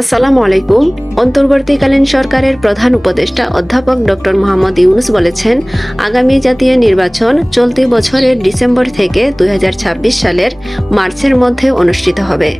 আসসালামু আলাইকুম। অন্তর্বর্তীকালীন সরকারের প্রধান উপদেষ্টা অধ্যাপক ডক্টর মোহাম্মদ ইউনুস বলেছেন, আগামী জাতীয় নির্বাচন চলতি বছরের ডিসেম্বর থেকে দু হাজার ছাব্বিশ সালের মার্চের মধ্যে অনুষ্ঠিত হবে।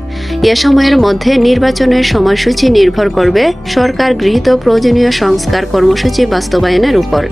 এ সময়ের মধ্যে নির্বাচনের সময়সূচি নির্ভর করবে সরকার গৃহীত প্রয়োজনীয় সংস্কার কর্মসূচি বাস্তবায়নের উপর,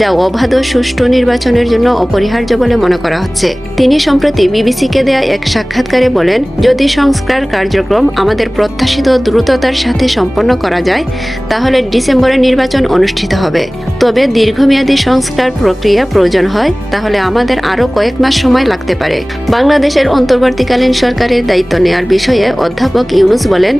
যা অবাধ সুষ্ঠু নির্বাচনের জন্য অপরিহার্য বলে মনে করা হচ্ছে। তিনি সম্প্রতি বিবিসিকে দেয়া এক সাক্ষাৎকারে বলেন, যদি সংস্কার কার্যক্রম আমাদের প্রত্যাশিত দ্রুততার সাথে সম্পন্ন করা যায়, তাহলে ডিসেম্বরে নির্বাচন অনুষ্ঠিত হবে। তবে দীর্ঘমেয়াদী সংস্কার প্রক্রিয়া প্রয়োজন হয়, তাহলে আমাদের আরও কয়েক মাস সময় লাগতে পারে। বাংলাদেশের অন্তর্বর্তীকালীন সরকারের দায়িত্ব নেয়ার বিষয়ে অধ্যাপক ইউনুস বলেন,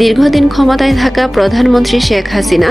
দীর্ঘদিন ক্ষমতায় থাকা প্রধানমন্ত্রী শেখ হাসিনা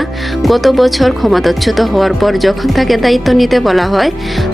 গত বছর ক্ষমতাচ্যুত হওয়ার পর যখন তাকে দায়িত্ব নিতে বলা হয়,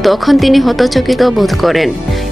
তখন তিনি হতচকিত বোধ করেন।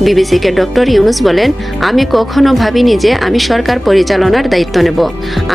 বিবিসিকে ডক্টর ইউনুস বলেন, আমি কখনো ভাবিনি যে আমি সরকার পরিচালনার দায়িত্ব নেব।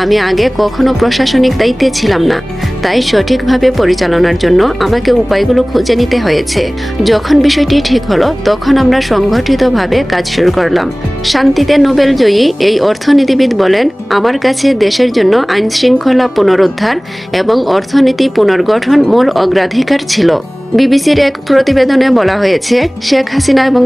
আমি আগে কখনো প্রশাসনিক দায়িত্বে ছিলাম না। তাই সঠিকভাবে পরিচালনার জন্য আমাকে উপায়গুলো খুঁজে নিতে হয়েছে। যখন বিষয়টি ঠিক হলো, তখন আমরা সংগঠিতভাবে কাজ শুরু করলাম। শান্তিতে নোবেল জয়ী এই অর্থনীতিবিদ বলেন, আমার কাছে দেশের জন্য আইনশৃঙ্খলা পুনরুদ্ধার এবং অর্থনীতি পুনর্গঠন মূল অগ্রাধিকার ছিল। বিবিসির এক প্রতিবেদনে বলা হয়েছে, শেখ হাসিনা এবং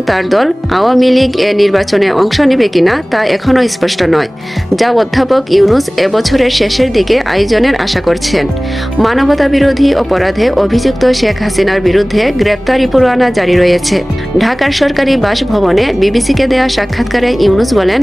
তার দল আওয়ামী লীগ এ নির্বাচনে অংশ নেবে কিনা তা এখনও স্পষ্ট নয়, যা অধ্যাপক ইউনুস এবছরের শেষের দিকে আয়োজনের আশা করছেন। মানবতা বিরোধী অপরাধে অভিযুক্ত শেখ হাসিনার বিরুদ্ধে গ্রেপ্তারি পরোয়ানা জারি রয়েছে। ঢাকার সরকারি বাসভবনে বিবিসিকে দেয়া সাক্ষাৎকারে ইউনুস বলেন,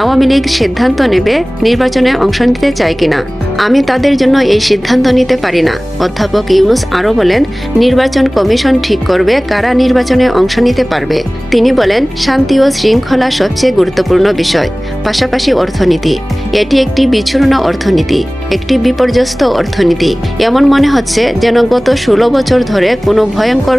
আওয়ামী লীগ সিদ্ধান্ত নেবে নির্বাচনে অংশ নিতে চায় কিনা। আমি তাদের জন্য এই সিদ্ধান্ত নিতে পারি না। অধ্যাপক ইউনুস আরও বলেন, নির্বাচন কমিশন ঠিক করবে, কারা নির্বাচনে অংশ নিতে পারবে। তিনি বলেন, শান্তি ও শৃঙ্খলা সবচেয়ে গুরুত্বপূর্ণ বিষয়, পাশাপাশি অর্থনীতি। এটি একটি বিচ্ছুরণ অর্থনীতি, একটি বিপর্যস্ত অর্থনীতি। এমন মনে হচ্ছে যেন গত ষোলো বছর ধরে কোনো ভয়ঙ্কর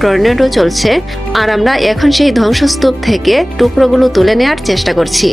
টর্নেডো চলছে, আর আমরা এখন সেই ধ্বংসস্তূপ থেকে টুকরোগুলো তুলে নেয়ার চেষ্টা করছি।